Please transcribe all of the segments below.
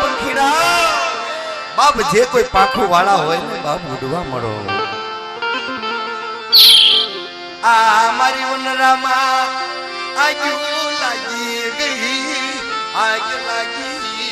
પંખીડા? બાપ, જે કોઈ પાખું વાળા હોય ને બાપ, ઉડવા મળો. આ મારી ઉનરામાં આજુ લાગી ગઈ આગ લાગી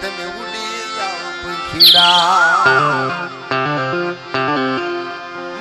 તમે ઉડી જાઓ પંખીડા.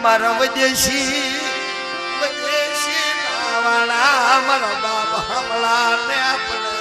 મારા વદેશી વદેશી વાળા મારા બાપ હમળા ને આપણે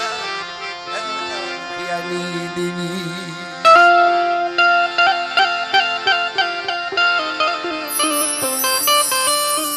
દેવી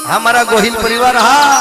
હા મારા ગોહિલ પરિવાર હા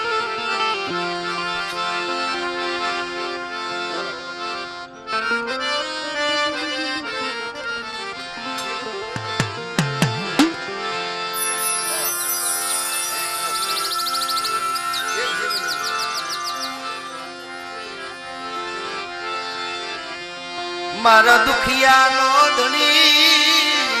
મારા દુખિયાનો ધણી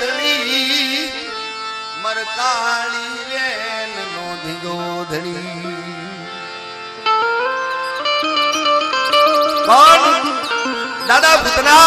ધણી મર કાળી વેન નો ધીગો ધણી દાદા ભૂતના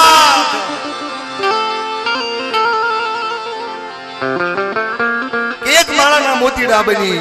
એક માળાના મોતીડા બની.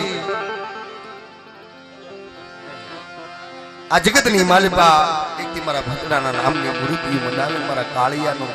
આ જગતની માલિપા એકથી મારા ભૂતડાના નામની મૃત્યુ મનાવે મારા કાળિયાનો.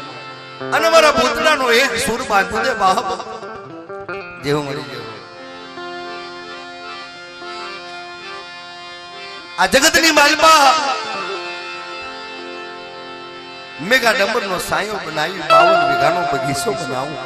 અને મારા ભૂતડાનો એક સુર બાંધી દે બાપ. જેવો મરી ગયો. આ જગતની માલિપા મેગા ડંબર નો સાયો બનાવી, બાવન વીઘાનો બગીચો બનાવું.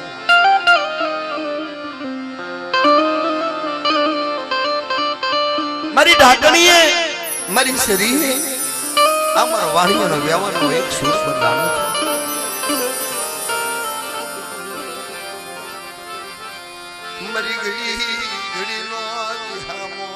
મારી ઢાકણીએ, મારી શરીરે અમારા વાણીઓનો વ્યવહારનો એક સુર બદલાનો મરી ગઈ ઘડીનો દિહામો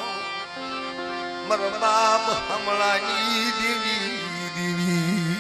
મર બાપ હમણાંની દેવી દેવી.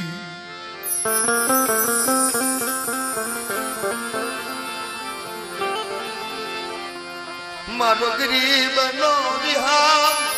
મારો ગરીબનો વિહામો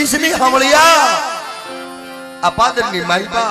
બીસની હમળિયા આ પાદરની માઈબા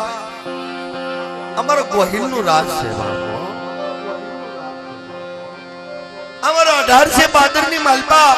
અમારો ગોહિલનું રાજ છે અમારો અઢાર છે પાદરની માલપા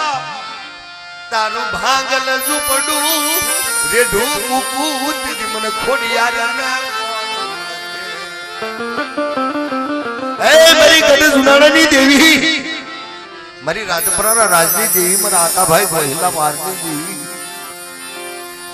તારું ભાંગલ ઝૂપડું રેઢું મૂકું તેની મને ખોડિયાર ના એ મારી ગઢ જુનાણાની દેવી મારી રાજપુરાના રાજની દેવી મારા આકાભાઈ ગોહિલા મારની દેવી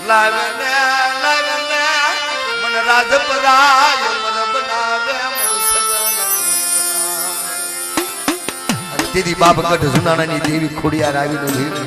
લાગને ને મને રાજપરાય મન બનાવે દીદી બાપ ગઢ જુનાણાની દેવી ખોડિયાર આવીને ભીડ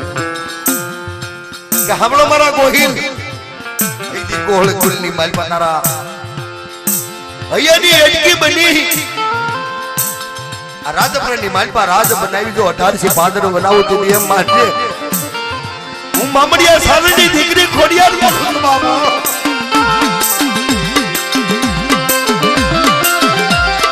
કે હમણો મારા ગોહિલ એથી ગોળ કુલની માલપા તારા અહીંયાની એટકી બની. આ રાજપુરની માલપા રાજ બનાવી જો અઢારસી પાદર બનાવું તો એમ માનજે હું મામડિયા સાવરની દીકરી ખોડિયાર બાબુ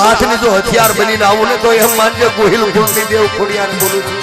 હાથની જો હથિયાર બનીને આવું ને તો એમ માનજે ગોહિલ ગુણની દેવ ખોડિયાને બોલું છું.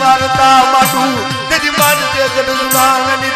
મારું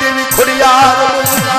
દેવી ખોડિયાર.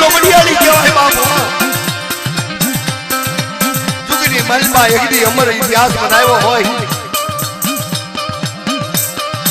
લોબડિયાળી કહેવાય બાપુ. અમર ઇતિહાસ બનાવ્યો હોય.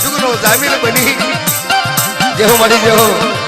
જુગનો જામીલ બની. જેવો મળી જેવો